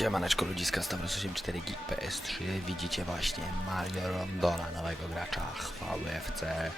Siemaneczko ludziska, Stavros 84 Geek PS3 Widzicie właśnie Mario Rondona, nowego gracza chwały FC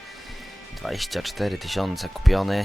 24 tysiące kupiony.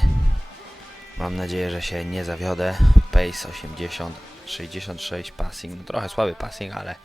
Mam nadzieję, że się nie zawiodę. Pace 80, 66 passing, no trochę słaby passing, ale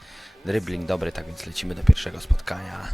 dribbling dobry, tak więc lecimy do pierwszego spotkania.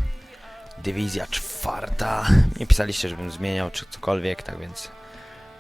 Dywizja czwarta. Nie pisaliście, żebym zmieniał czy cokolwiek, tak więc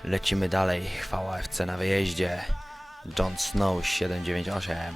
lecimy dalej. Chwała FC na wyjeździe Jon Snow 798.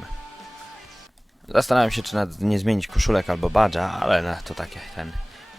Zastanawiam się, czy nawet nie zmienić koszulek albo badża, ale no, to takie, ten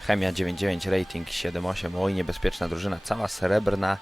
Chemia 99 rating 78, oj niebezpieczna drużyna, cała srebrna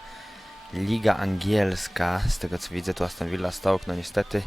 Liga Angielska, z tego co widzę tu Aston Villa Stoke, no niestety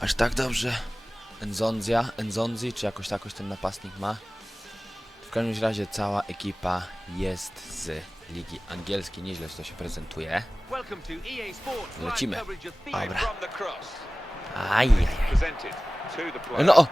aż tak dobrze. Enzonzia, Enzonzi, czy jakoś takoś ten napastnik ma. W każdym razie cała ekipa jest z Ligi Angielskiej, nieźle to się prezentuje Lecimy. Dobra. Dobra. Aj, No. no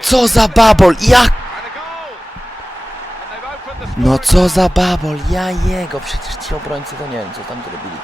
Co? za babol, jak No co za babol, ja jego, przecież ci obrońcy to nie wiem co tam robili.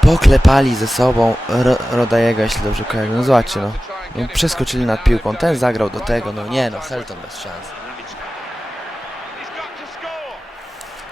Poklepali ze sobą Ro Rodajego, jeśli dobrze kojarzę, no zobaczcie no. no. Przeskoczyli nad piłką, ten zagrał do tego, no nie no, Helton bez szans.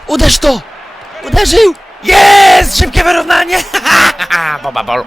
Uderz to! Uderzył! Jest! Szybkie wyrównanie! Bo babol.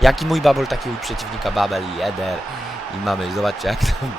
Jaki mój babol, taki u przeciwnika Babel i Eder. I mamy, zobaczcie jak tam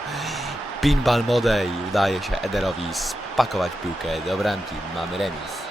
pinball mode i udaje się Ederowi spakować piłkę do bramki. Mamy remis.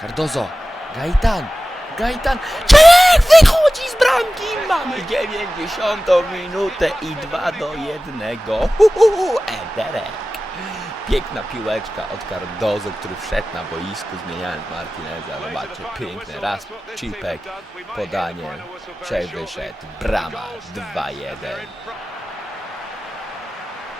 Cardozo, Gaitan, Gaitan, Czech wychodzi z bramki! Mamy 90 minutę i 2 do 1. Uhuhu, Ederek. Piękna piłeczka od Cardozo, który wszedł na boisku, zmieniając Martineza. Zobaczcie, piękny raz, chipek, podanie, Czech wyszedł, brama, 2-1.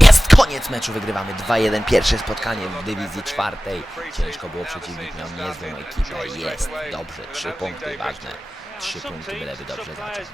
Jest koniec meczu, wygrywamy 2-1, pierwsze spotkanie w dywizji czwartej. Ciężko było, przeciwnik miał niezłą ekipę, jest dobrze, trzy punkty ważne. Trzy punkty, byleby dobrze zacząć.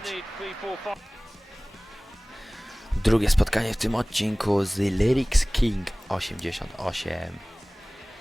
Drugie spotkanie w tym odcinku z Lyrics King 88.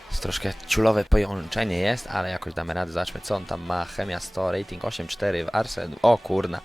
Jest troszkę ciulowe połączenie jest, ale jakoś damy radę. Zobaczmy co on tam ma. Chemia 100, rating 8.4 w Arsenal. O kurna.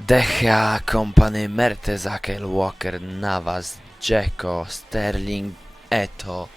Dechia, Company, Mertesakel, Walker, Navas, Dzeko, Sterling, Eto,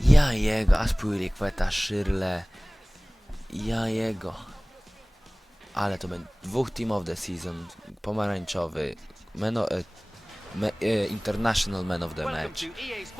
ja jego, Aspilicueta, Szyrle, ja jego. Ale to będzie dwóch team of the season, pomarańczowy, meno, e, me, e, international man of the match,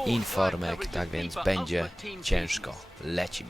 informek, tak więc będzie ciężko. Lecim.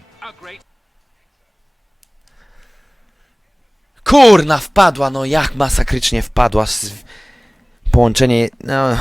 Kurna, wpadła, no jak masakrycznie wpadła. z- Połączenie, no...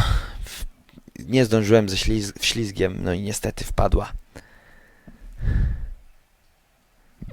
w- Nie zdążyłem ze śliz ślizgiem, no i niestety wpadła.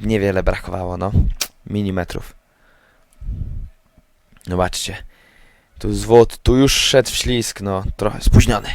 Niewiele brakowało, no. Milimetrów. Zobaczcie. Tu zwód, tu już szedł w ślizg, no. Trochę spóźniony.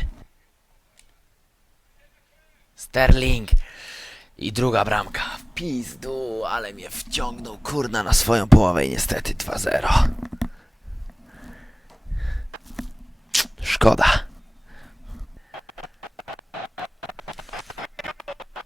Sterling. I druga bramka. W Pizdu, ale mnie wciągnął kurna na swoją połowę i niestety 2-0. Szkoda.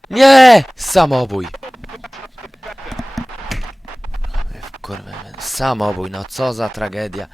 Nie! Samobój. Kurwa, samobój, no co za tragedia.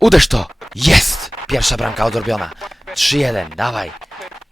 Uderz to! Jest! Pierwsza bramka odrobiona. 3-1, dawaj.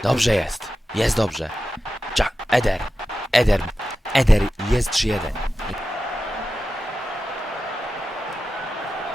Dobrze jest. Jest dobrze. Jack, Eder. Eder. Eder jest 3-1.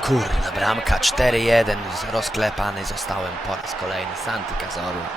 Kurna bramka 4-1. Rozklepany zostałem po raz kolejny. Santi Cazorla.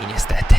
I niestety.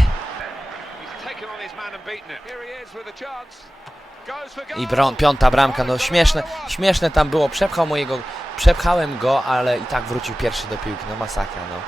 I bron, piąta bramka, no śmieszne, śmieszne tam było, przepchał mojego, przepchałem go, ale i tak wrócił pierwszy do piłki, no masakra, no.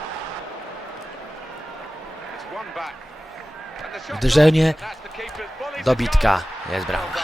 Uderzenie, Dobitka, jest bramka.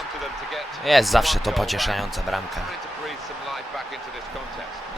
Jest zawsze to pocieszająca bramka.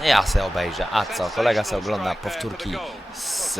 Ja se obejrzę, a co, kolega se ogląda powtórki z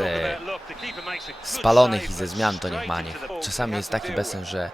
spalonych i ze zmian, to niech ma, niech. Czasami jest taki besen, że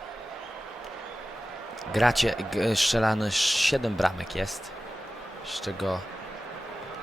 gracie, strzelano 7 bramek jest, z czego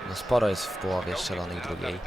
no sporo jest w połowie strzelonych drugiej.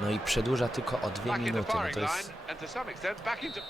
No i przedłuża tylko o dwie minuty. No to jest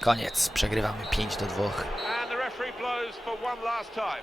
koniec. Przegrywamy 5 do 2. and the referee blows for one last time.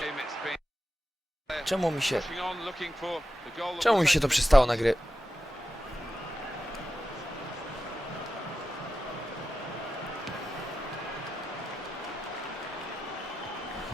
Game it's been Czemu mi się... Czemu mi się to przestało nagry...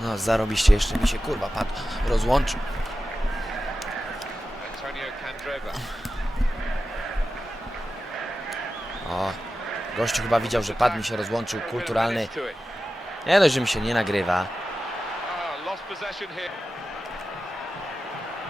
No, zarobiście jeszcze mi się kurwa padł. Rozłączył. O, gościu chyba widział, że pad mi się rozłączył. Kulturalny. Nie dość, że mi się nie nagrywa. Ah.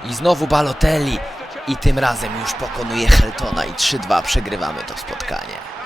I znowu Balotelli. I tym razem już pokonuje Heltona i 3-2 przegrywamy to spotkanie.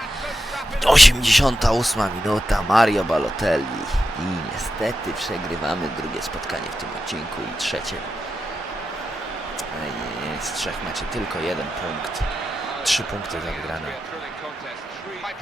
88 minuta, Mario Balotelli. I niestety przegrywamy drugie spotkanie w tym odcinku i trzecie. Z trzech meczy tylko jeden punkt. Trzy punkty za wygrane.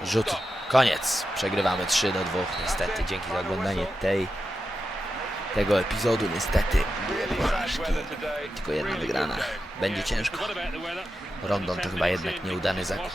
Rzut. Koniec. Przegrywamy 3 do 2 niestety. Dzięki za oglądanie tej tego epizodu niestety były porażki. Tylko jedna wygrana. Będzie ciężko. Rondon to chyba jednak nieudany zakup.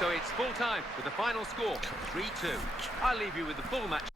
So it's full time with the final score 3 2. I'll leave you with the full match.